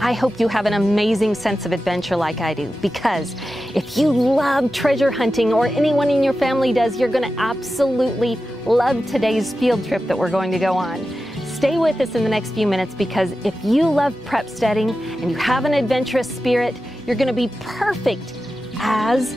I hope you have an amazing sense of adventure like I do because if you love treasure hunting or anyone in your family does, you're going to absolutely love today's field trip that we're going to go on. Stay with us in the next few minutes because if you love prepsteading and you have an adventurous spirit, you're going to be perfect as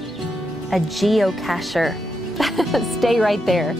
a geocacher. Stay right there.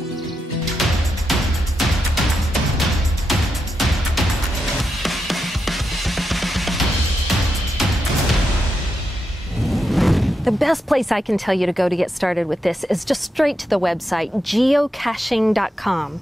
The best place I can tell you to go to get started with this is just straight to the website, geocaching.com.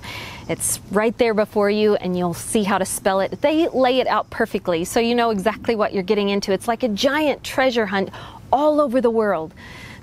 It's right there before you, and you'll see how to spell it. They lay it out perfectly so you know exactly what you're getting into. It's like a giant treasure hunt all over the world.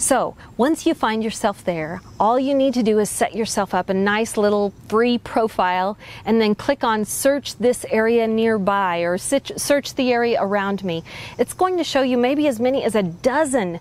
So, once you find yourself there, all you need to do is set yourself up a nice little free profile and then click on search this area nearby or search the area around me. It's going to show you maybe as many as a dozen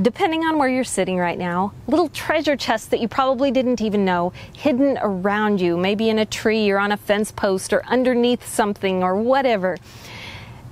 depending on where you're sitting right now, little treasure chests that you probably didn't even know hidden around you, maybe in a tree or on a fence post or underneath something or whatever.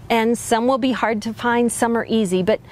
And some will be hard to find, some are easy, but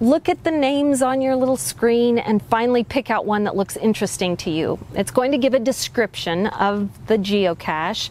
look at the names on your little screen and finally pick out one that looks interesting to you. It's going to give a description of the geocache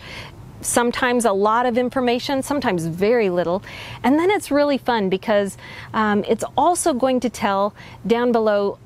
sometimes a lot of information, sometimes very little. And then it's really fun because um, it's also going to tell down below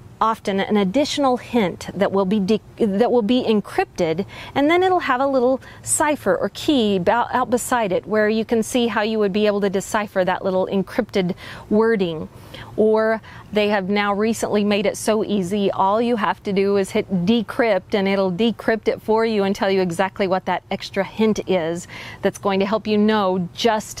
often an additional hint that will be that will be encrypted and then it'll have a little cipher or key out beside it where you can see how you would be able to decipher that little encrypted wording or they have now recently made it so easy all you have to do is hit decrypt and it'll decrypt it for you and tell you exactly what that extra hint is that's going to help you know just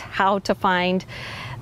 how to find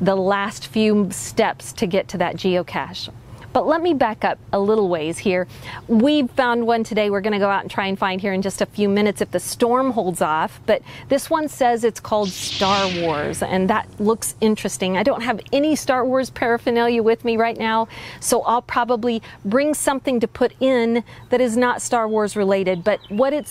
the last few steps to get to that geocache. But let me back up a little ways here. We found one today we're going to go out and try and find here in just a few minutes if the storm holds off. But this one says it's called Star Wars, and that looks interesting. I don't have any Star Wars paraphernalia with me right now, so I'll probably bring something to put in that is not Star Wars related. But what it's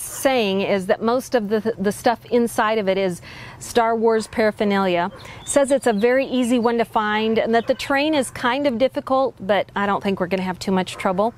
saying is that most of the, the stuff inside of it is Star Wars paraphernalia. Says it's a very easy one to find and that the terrain is kind of difficult, but I don't think we're going to have too much trouble.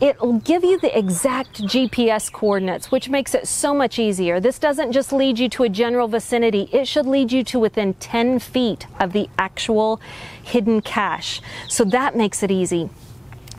It'll give you the exact GPS coordinates, which makes it so much easier. This doesn't just lead you to a general vicinity, it should lead you to within 10 feet of the actual hidden cache. So that makes it easy.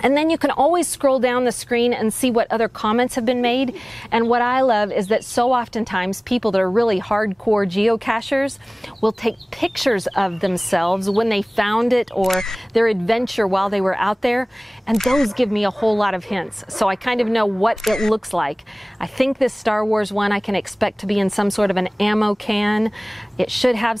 And then you can always scroll down the screen and see what other comments have been made. And what I love is that so oftentimes people that are really hardcore geocachers will take pictures of themselves when they found it or their adventure while they were out there. And those give me a whole lot of hints. So I kind of know what it looks like. I think this Star Wars one I can expect to be in some sort of an ammo can. It should have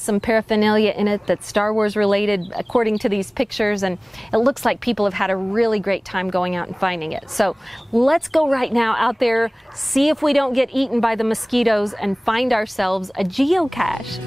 some paraphernalia in it that's Star Wars related according to these pictures. And it looks like people have had a really great time going out and finding it. So let's go right now out there, see if we don't get eaten by the mosquitoes and find ourselves a geocache.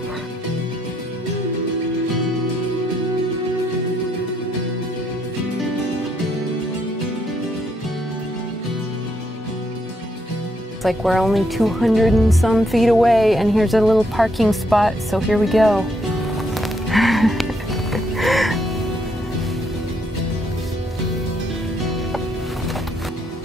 It's like we're only 200 and some feet away and here's a little parking spot, so here we go.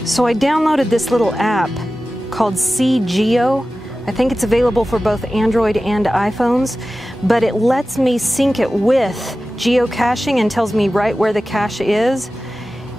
So I downloaded this little app called c:geo. I think it's available for both Android and iPhones, but it lets me sync it with geocaching and tells me right where the cache is.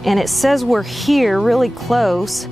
And it says we're here really close,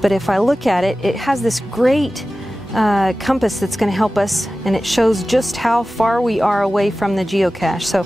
but if I look at it, it has this great uh, compass that's going to help us and it shows just how far we are away from the geocache. So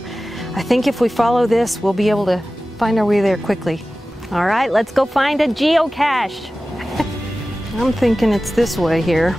I think if we follow this, we'll be able to find our way there quickly. All right, let's go find a geocache. I'm thinking it's this way here.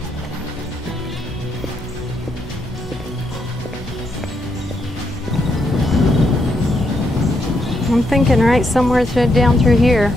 I'm thinking right somewhere down through here.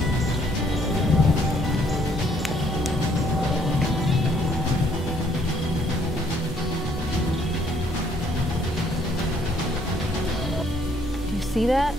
Do you see that?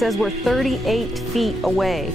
says we're 38 feet away.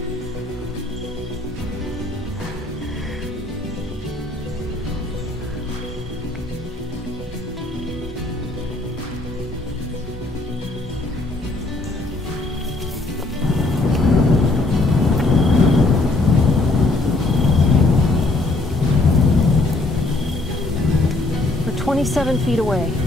We're 27 feet away.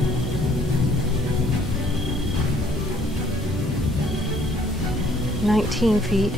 Nineteen feet.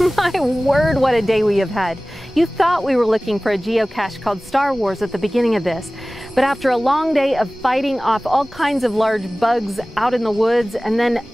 My word, what a day we have had. You thought we were looking for a geocache called Star Wars at the beginning of this, but after a long day of fighting off all kinds of large bugs out in the woods and then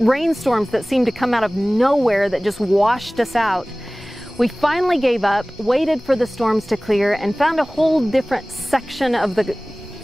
rainstorms that seemed to come out of nowhere that just washed us out, we finally gave up, waited for the storms to clear, and found a whole different section of the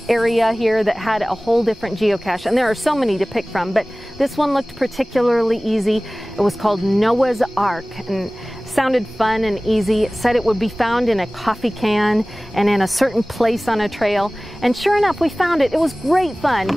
area here that had a whole different geocache. And there are so many to pick from, but this one looked particularly easy. It was called Noah's Ark and sounded fun and easy. It said it would be found in a coffee can and in a certain place on a trail. And sure enough, we found it. It was great fun.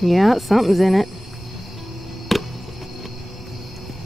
Yeah, something's in it.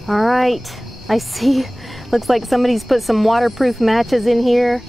All right, I see. Looks like somebody's put some waterproof matches in here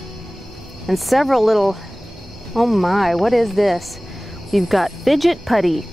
and several little Oh my, what is this? You've got fidget putty.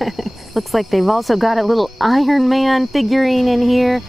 Looks like they've also got a little Iron Man figurine in here.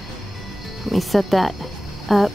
Let me set that up.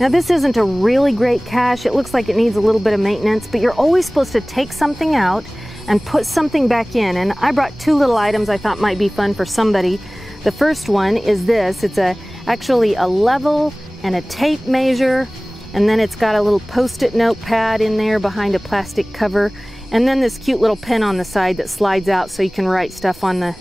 Now this isn't a really great cache. It looks like it needs a little bit of maintenance, but you're always supposed to take something out and put something back in. And I brought two little items I thought might be fun for somebody. The first one is this. It's a actually a level and a tape measure and then it's got a little post-it notepad in there behind a plastic cover. And then this cute little pen on the side that slides out so you can write stuff on the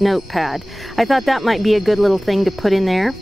notepad. I thought that might be a good little thing to put in there.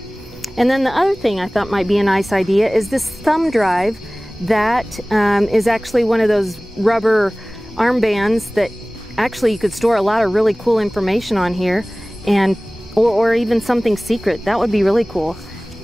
And then the other thing I thought might be a nice idea is this thumb drive that um, is actually one of those rubber armbands that actually you could store a lot of really cool information on here and or, or even something secret. That would be really cool.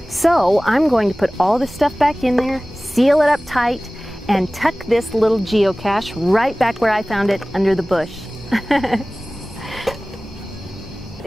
So I'm going to put all this stuff back in there, seal it up tight, and tuck this little geocache right back where I found it under the bush. it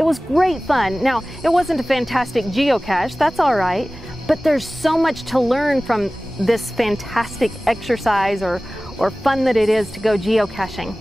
was great fun. Now, it wasn't a fantastic geocache, that's all right, but there's so much to learn from this fantastic exercise or, or fun that it is to go geocaching.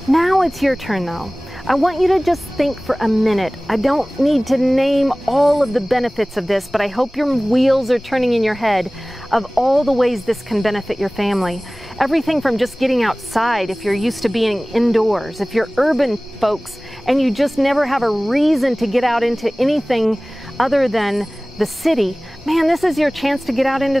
Now it's your turn though. I want you to just think for a minute. I don't need to name all of the benefits of this, but I hope your wheels are turning in your head of all the ways this can benefit your family. Everything from just getting outside if you're used to being indoors, if you're urban folks and you just never have a reason to get out into anything other than the city, man, this is your chance to get out into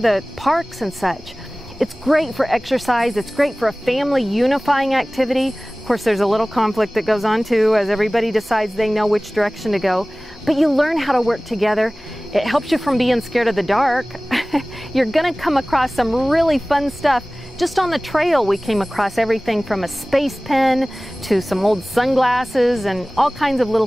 the parks and such. It's great for exercise, it's great for a family unifying activity. Course, there's a little conflict that goes on too as everybody decides they know which direction to go, but you learn how to work together. It helps you from being scared of the dark. you're gonna come across some really fun stuff. Just on the trail, we came across everything from a space pen to some old sunglasses and all kinds of little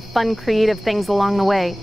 fun, creative things along the way.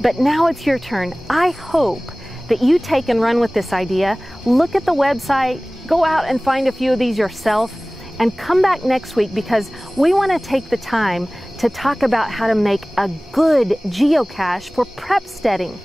But now it's your turn. I hope that you take and run with this idea. Look at the website, go out and find a few of these yourself, and come back next week because we want to take the time to talk about how to make a good geocache for prepsteading.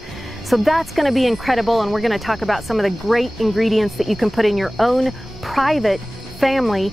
So that's going to be incredible, and we're going to talk about some of the great ingredients that you can put in your own private family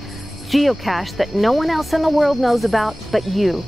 geocache that no one else in the world knows about but you.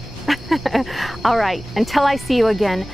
All right, until I see you again,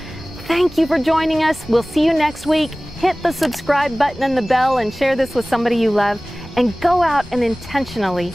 thank you for joining us. We'll see you next week. Hit the subscribe button and the bell and share this with somebody you love. And go out and intentionally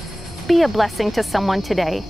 be a blessing to someone today.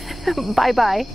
bye bye.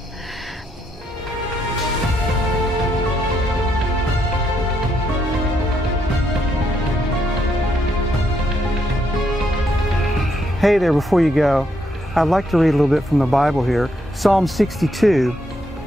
Hey there, before you go, I'd like to read a little bit from the Bible here. Psalm 62,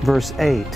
verse 8.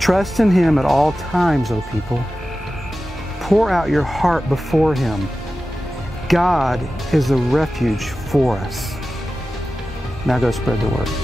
Trust in Him at all times, O people. Pour out your heart before Him. God is a refuge for us. Now go spread the word.